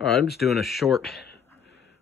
All right, I'm just doing a short,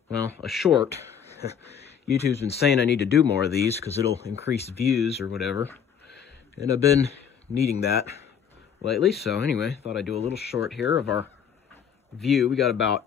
well, a short. YouTube's been saying I need to do more of these because it'll increase views or whatever. And I've been needing that lately. So anyway, thought I'd do a little short here of our view. We got about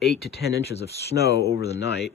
8 to 10 inches of snow over the night.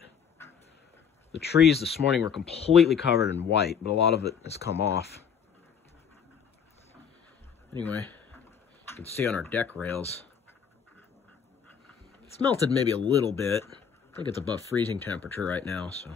The trees this morning were completely covered in white, but a lot of it has come off. Anyway, you can see on our deck rails, it's melted maybe a little bit. I think it's above freezing temperature right now, so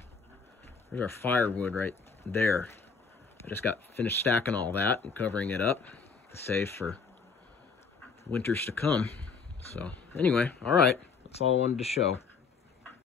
there's our firewood right there. I just got finished stacking all that and covering it up to save for winters to come. So anyway, all right, that's all I wanted to show.